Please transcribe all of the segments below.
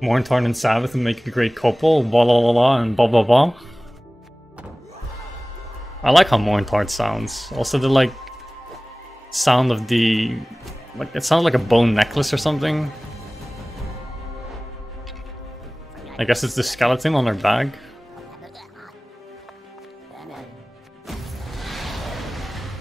Mourntart and Sabbath and make a great couple, blah blah blah blah and blah blah blah. I like how Mourntart sounds. Also the like sound of the like it sounds like a bone necklace or something. I guess it's the skeleton on her bag.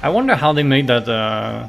I wonder how they made that uh,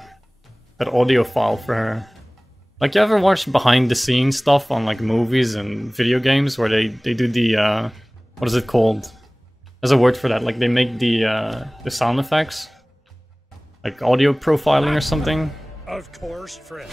that audio file for her. Like you ever watch behind the scenes stuff on like movies and video games where they they do the uh, what is it called? There's a word for that. Like they make the uh, the sound effects, like audio profiling or something. Of course, friend.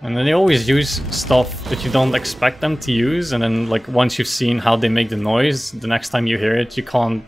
And then they always use stuff that you don't expect them to use, and then like once you've seen how they make the noise, the next time you hear it, you can't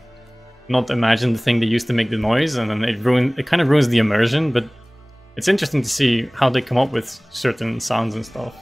not imagine the thing they used to make the noise, and then it ruin it kind of ruins the immersion. But it's interesting to see how they come up with certain sounds and stuff.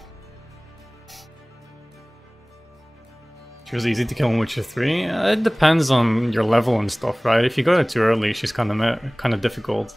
She was easy to kill in Witcher 3. Uh, it depends on your level and stuff, right? If you go too early, she's kind of kind of difficult.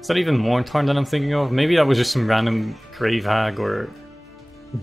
Is that even more Mourntart that I'm thinking of? Maybe that was just some random Grave Hag or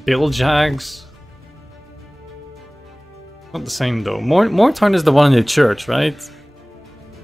Bilgehags? Not the same though. Mort Mourntart is the one in the church, right?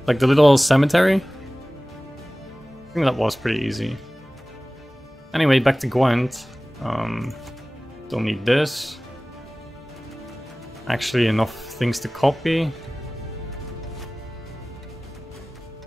Like the little cemetery? I think that was pretty easy. Anyway, back to Gwent. Um, don't need this. Actually enough things to copy.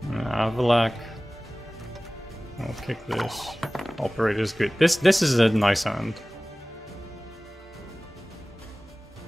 Uh, Avallac'h. I'll kick this. Operator's good. This this is a nice hand.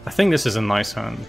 I think this is a nice hand.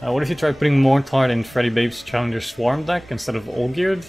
Uh, what if you try putting Mourntart in Freddy Babe's Challenger Swarm deck instead of Olgierd?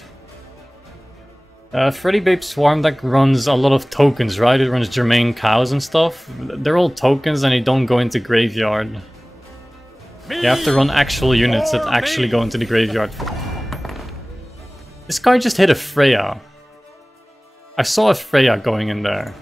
Uh, Freddy Babe's Swarm deck runs a lot of tokens, right? It runs Germain Cows and stuff. They're all tokens and they don't go into Graveyard. You have to run actual units that actually go into the Graveyard. This guy just hit a Freya. I saw a Freya going in there.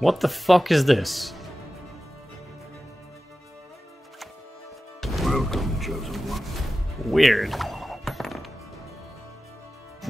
What the fuck is this? Weird.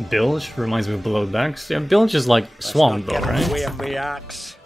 Bilge reminds me of Below Decks. Yeah, Bilge is like Swamp though, right? Away on the axe.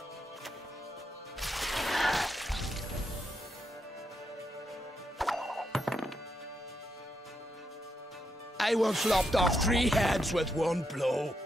I once lopped off three heads with one blow.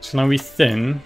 So now we thin.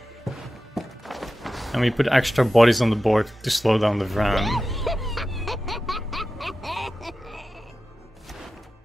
And we put extra bodies on the board to slow down the Vran.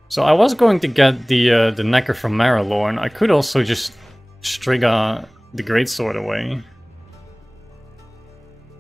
So I was going to get the uh, the Nekker from Marilorn. I could also just Striga the Greatsword away.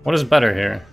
What is better here?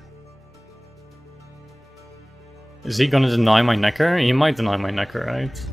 Is he gonna deny my Nekker? He might deny my Nekker, right?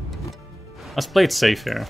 Let's play it safe here.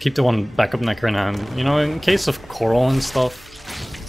Keep the one backup Nekker in hand. You know, in case of Coral and stuff.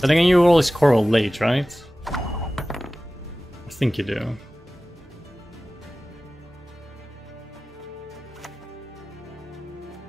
But again, you always Coral late, right? I think you do.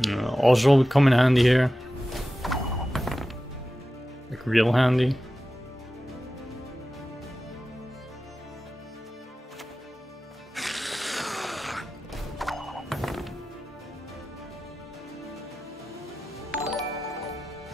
Uh, would come in handy here. Like real handy.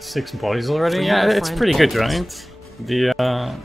Six bodies already? Yeah, it's pretty good, right? The uh,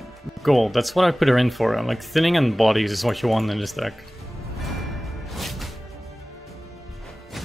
gold, that's what I put her in for. Like, thinning and bodies is what you want in this deck.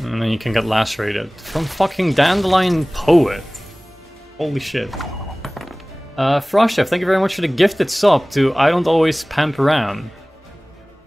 And then you can get lacerated. From fucking Dandelion Poet. Holy shit. Uh, Frostchef, thank you very much for the gifted sub to I Don't Always Pamperam.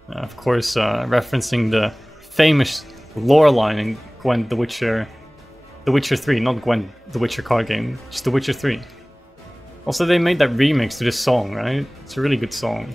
Uh, of course, uh, referencing the famous lore line in Gwent the Witcher the Witcher 3, not Gwent, The Witcher card game, just The Witcher 3. Also, they made that remix to this song, right? It's a really good song.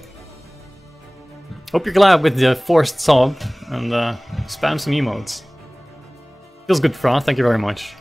Hope you're glad with the forced sob and uh, spam some emotes. Feels good, Fra. Thank you very much.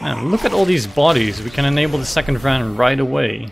Man, look at all these bodies. We can enable the second Vran right away.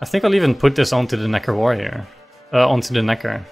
I think I'll even put this onto the Nekker Warrior. Uh, onto the Nekker.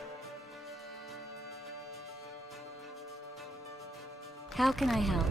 How can I help?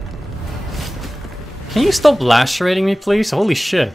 Can you stop lacerating me, please? Holy shit.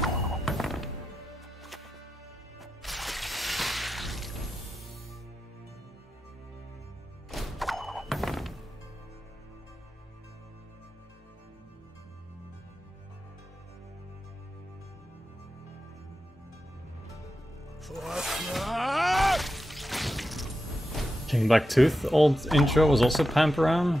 King Black Tooth old intro was also Pamperam.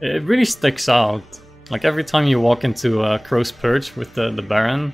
It really sticks out. Like every time you walk into uh, Crow's Perch with the, the Baron,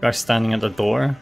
guy standing at the door.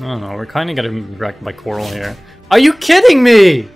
I don't know, we're kind of getting wrecked by Coral here. Are you kidding me?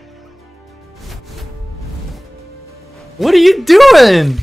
What are you doing?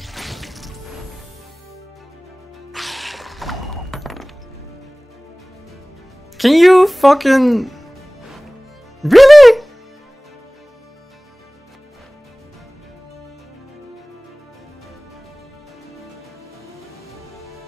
Can you fucking... Really?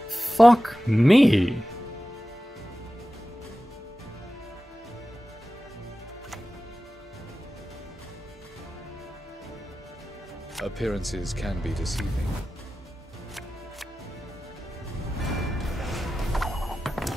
Fuck me. Appearances can be deceiving.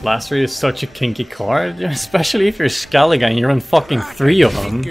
Lacerate is such a kinky card, especially if you're Skellige and you're on fucking three of them.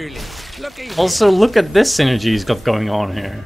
Also, look at this synergy he's got going on here.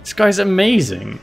This guy's amazing.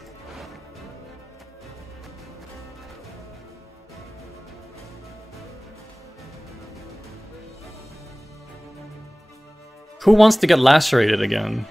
Who wants to get lacerated again?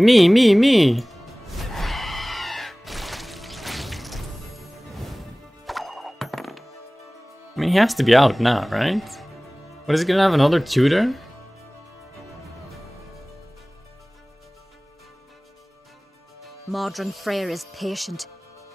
Me, me, me! I mean, he has to be out now, right? What is he gonna have another tutor? Modron Freyr is patient,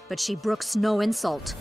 but she brooks no insult.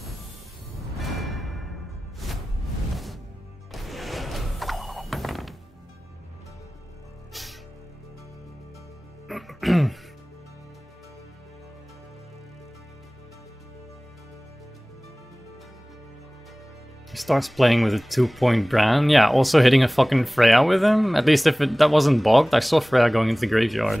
Starts playing with a two-point Bran. Yeah, also hitting a fucking Freya with him. At least if it, that wasn't bogged, I saw Freya going into the graveyard.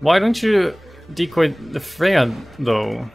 Why don't you decoy the Freya, though?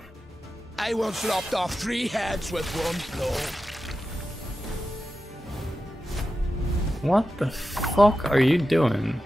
I once lopped off three heads with one blow. What the fuck are you doing?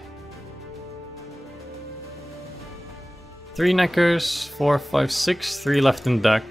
Three nekkers, four, five, six, three left in deck.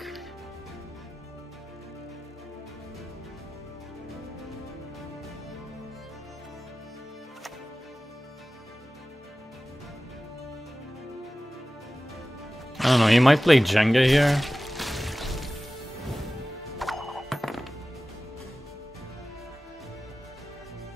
I don't know, he might play Jenga here.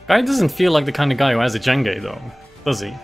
Guy doesn't feel like the kind of guy who has a Jenga though, does he?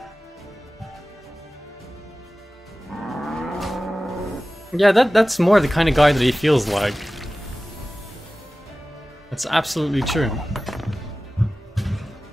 Yeah, that that's more the kind of guy that he feels like. That's absolutely true.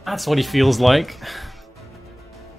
That's what he feels like.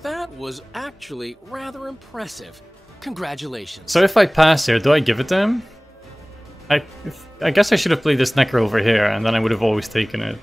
That was actually rather impressive. Congratulations. So if I pass here, do I give it to him? I I guess I should have played this Nekker over here, and then I would have always taken it.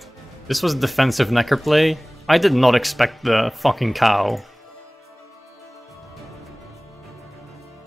This was a defensive Nekker play. I did not expect the fucking cow.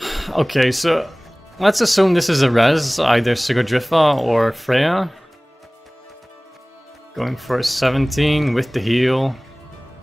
okay, so let's assume this is a res, either Sigrdrifa or Freya. Going for a 17 with the heal.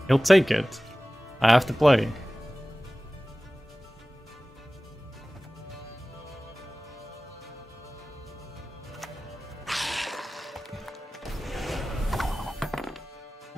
He'll take it. I have to play.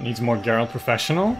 Needs more Geralt professional.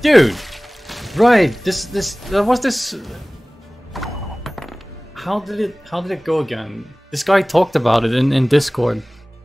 Dude! Right, this, this, uh, what's this? How did it, how did it go again? This guy talked about it in, in Discord.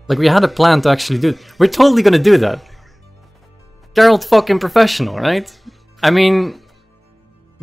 Like, we had a plan to actually do it. We're totally gonna do that. Geralt fucking professional, right? I mean,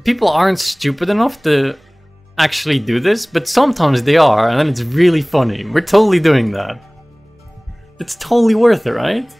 people aren't stupid enough to actually do this, but sometimes they are, and then it's really funny. We're totally doing that. It's totally worth it, right?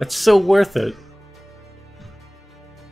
It's so worth it.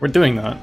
We're doing that.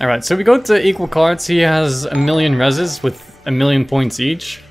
Alright, so we go to equal cards. He has a million reses with a million points each.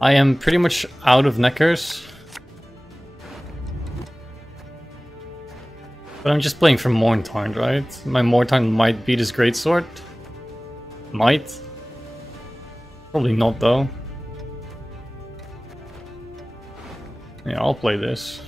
I am pretty much out of nekkers. But I'm just playing for Mourntart, right? My Mourntart might beat his Greatsword. Might. Probably not, though. Yeah, I'll play this.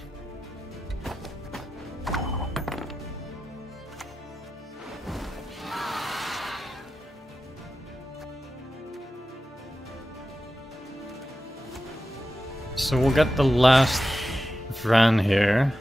So we'll get the last Vran here.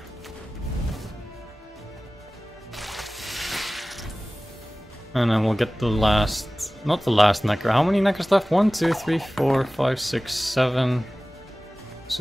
And then we'll get the last, not the last nekker. How many nekkers left? One, two, three, four, five, six, seven.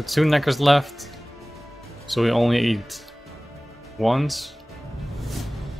So two nekkers left. So we only eat once.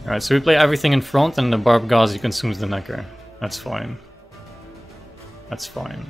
Alright, so we play everything in front and the Barb-Ghazi consumes the nekker. That's fine. That's fine.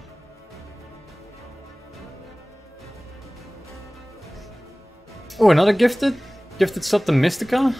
Oh, another gifted? Gifted sub to Mystica?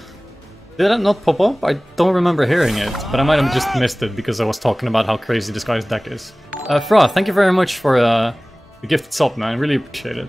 Did that not pop up? I don't remember hearing it, but I might have just missed it because I was talking about how crazy this guy's deck is. Uh, Fra, thank you very much for uh, the gifted sub, man. I really appreciate it.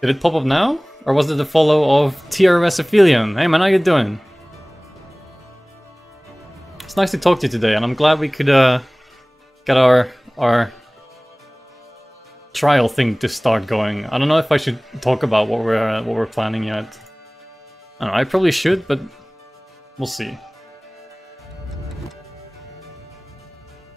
Did it pop up now? Or was it the follow of TRS Aphelion? Hey man, how you doing? It's nice to talk to you today, and I'm glad we could uh, get our our trial thing to start going. I don't know if I should talk about what we're uh, what we're planning yet. I, know, I probably should, but we'll see.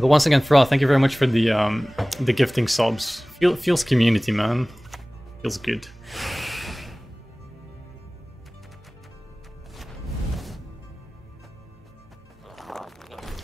But once again, Fra, thank you very much for the um, the gifting subs. Feel, feels community, man. Feels good.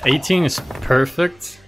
Eighteen is perfect.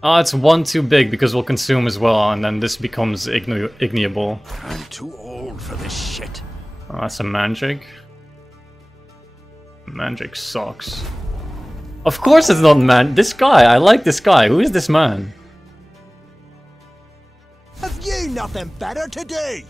Oh, it's one too big because we'll consume as well, and then this becomes igno ignoble. I'm too old for this shit. Oh, that's a magic. Mandrake sucks. Of course it's not man. This guy, I like this guy. Who is this man? Have you nothing better to do?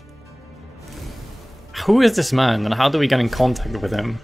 Who is this man, and how do we get in contact with him?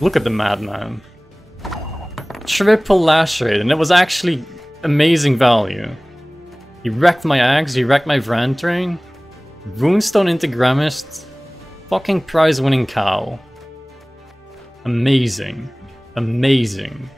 Look at the madman. Triple lacerate, and it was actually amazing value. He wrecked my Axe, he wrecked my Vran train. Runestone into Gremist. Fucking prize winning cow. Amazing. Amazing.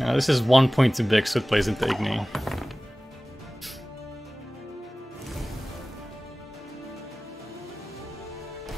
Uh, this is one point too big, so it plays into Igni.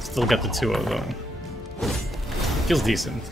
Still get the 2 though. Feels decent.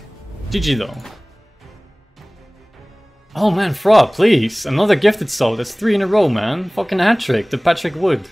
GG though. Oh man, Fra, please! Another gifted soul, that's three in a row, man. Fucking hat trick to Patrick Wood.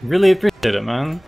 Really appreciate it, man.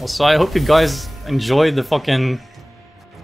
Also, I hope you guys enjoyed the fucking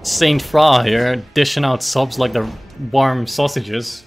Saint Fra here, dishing out subs like the warm sausages.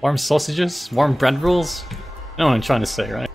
Warm sausages? Warm bread rolls? You know what I'm trying to say, right?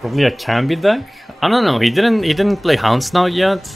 Probably a Kambi deck? I don't know, he didn't he didn't play Houndsnout yet.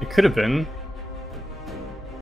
It could have been.